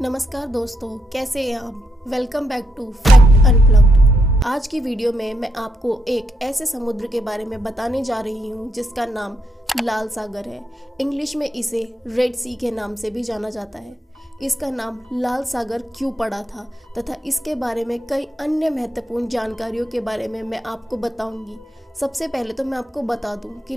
नमस्कार दोस्तों, कैसे हैं आप? Welcome back to Fact Unplugged आज की वीडियो में मैं आपको एक ऐसे समुद्र के बारे में बताने जा रही हूँ, जिसका नाम लाल सागर है। इंग्लिश में इसे रेड सी के नाम से भी जाना जाता है। इसका नाम लाल सागर क्यों पड़ा था, तथा इसके बारे में कई अन्य महत्वपूर्ण जानकारियों के बारे में मैं आपको बताऊँगी। सबसे पहले तो मैं आपको बता दूँ कि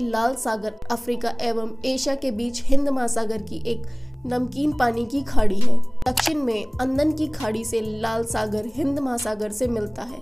लाल सागर अफ्रीका एवं एशिया के बीच हिंद महासागर की एक नमकीन पानी की खाड़ी है। दक्षिण में अंदन की खाड़ी से लाल सागर हिंद महासागर से मिलता है।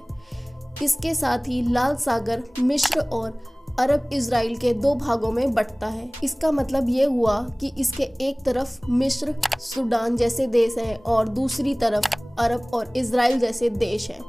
इसके साथ ही लाल सागर मिश्र और अरब इसराइल के दो भागों में बंटता है। इसका मतलब ये हुआ कि इसके एक तरफ़ मिश्र सूडान जैसे देश हैं और दूसरी तरफ़ अरब और इसराइल जैसे देश हैं।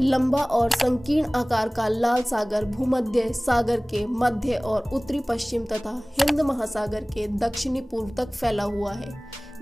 लंबा और संकीर्ण आकार का लाल सागर भूमध्य सागर के मध्य और उत्तरी पश्चिम तथा हिंद महासागर के दक्षिणी पूर्व तक फैला हुआ है।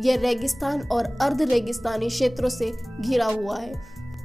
यह रेगिस्तान और अर्ध रेगिस्तानी क्षेत्रों से घिरा हुआ है,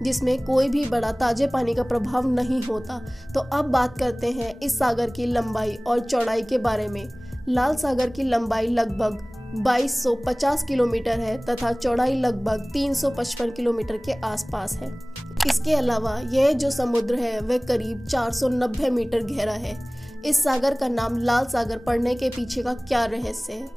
जिसमें कोई भी बड़ा ताजे पानी का प्रभाव नहीं होता। तो अब बात करते हैं इस सागर की लंबाई और चौड़ाई के बारे में। लाल सागर की लंबाई लगभग 2250 किलोमीटर है तथा चौड़ाई लगभग 355 किलोमीटर के आसपास है। इसके अलावा यह जो समुद्र है वह करीब 490 मीटर गहरा है। इस सागर का नाम लाल सागर पड़ने के पीछे का क्या रहस्य है?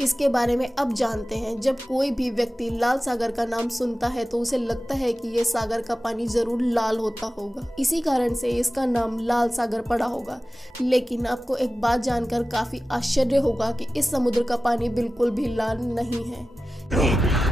इसके बारे में अब जानते हैं। जब कोई भी व्यक्ति लाल सागर का नाम सुनता है तो उसे लगता है कि यह सागर का पानी ज़रूर लाल होता होगा। इसी कारण से इसका नाम लाल सागर पड़ा होगा। लेकिन आपको एक बात जानकर काफ़ी आश्चर्य होगा कि इस समुद्र का पानी बिल्कुल भी लाल नहीं है।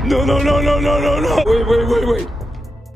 No, no, no, no, no, no, no. Wait, wait, wait, wait.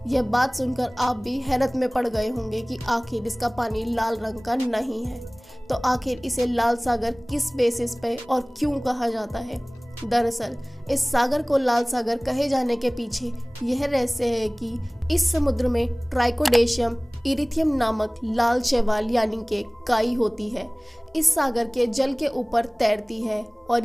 यह बात सुनकर आप भी हैरत में पड़ गए होंगे कि आखिर इसका पानी लाल रंग का नहीं है। तो आखिर इसे लाल सागर किस बेसिस पे और क्यों कहा जाता है? दरअसल, इस सागर को लाल सागर कहे जाने के पीछे यह रहस्य है कि इस समुद्र में ट्राइकोडेशियम इरिथियम नामक लाल शैवाल यानी के काई होती है इस सागर के जल के ऊपर तैरती है और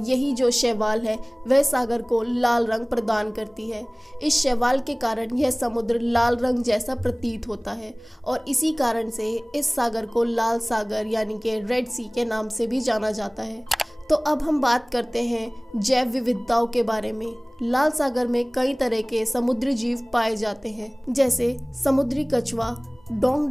यही जो शैवाल है, वह सागर को लाल रंग प्रदान करती है। इस शैवाल के कारण यह समुद्र लाल रंग जैसा प्रतीत होता है और इसी कारण से इस सागर को लाल सागर यानी कि रेड सी के नाम से भी जाना जाता है। तो अब हम बात करते हैं जैव विविधताओं के बारे में। लाल सागर में कई तरह के समुद्री जीव पाए जाते हैं, जैसे समुद्री कछुआ डोंग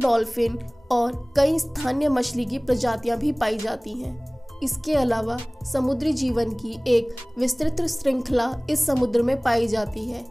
डॉल्फिन और कई स्थानीय मछली की प्रजातियाँ भी पाई जाती हैं। इसके अलावा समुद्री जीवन की एक विस्तृत श्रृंखला इस समुद्र में पाई जाती है।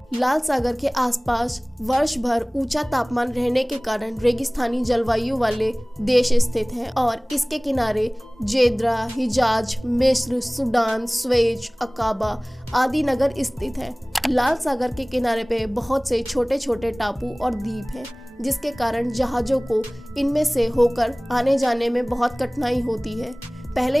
लाल सागर के आसपास वर्ष भर ऊँचा तापमान रहने के कारण रेगिस्तानी जलवायु वाले देश स्थित हैं और इसके किनारे जेद्रा, हिजाज, मिस्र, सूडान, स्वेज, अकाबा आदि नगर स्थित हैं। लाल सागर के किनारे पे बहुत से छोटे छोटे टापू और द्वीप हैं, जिसके कारण जहाज़ों को इनमें से होकर आने जाने में बहुत कठिनाई होती है। पहले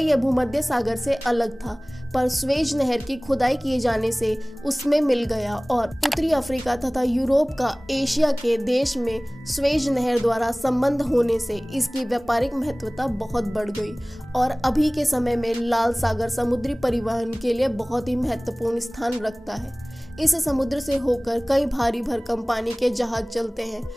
यह भूमध्य सागर से अलग था, पर स्वेज नहर की खुदाई किए जाने से उसमें मिल गया और उत्तरी अफ्रीका तथा यूरोप का एशिया के देश में स्वेज नहर द्वारा संबंध होने से इसकी व्यापारिक महत्वता बहुत बढ़ गई और अभी के समय में लाल सागर समुद्री परिवहन के लिए बहुत ही महत्वपूर्ण स्थान रखता है। इस समुद्र से होकर कई भारी भरकम पानी के जहाज़ चलते हैं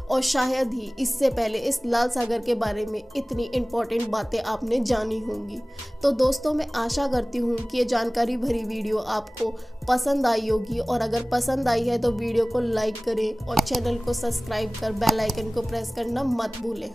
और शायद ही इससे पहले इस लाल सागर के बारे में इतनी इम्पोर्टेंट बातें आपने जानी होंगी तो दोस्तों, मैं आशा करती हूँ कि ये जानकारी भरी वीडियो आपको पसंद आई होगी। और अगर पसंद आई है तो वीडियो को लाइक करें और चैनल को सब्सक्राइब कर, बेल आइकन को प्रेस करना मत भूलें।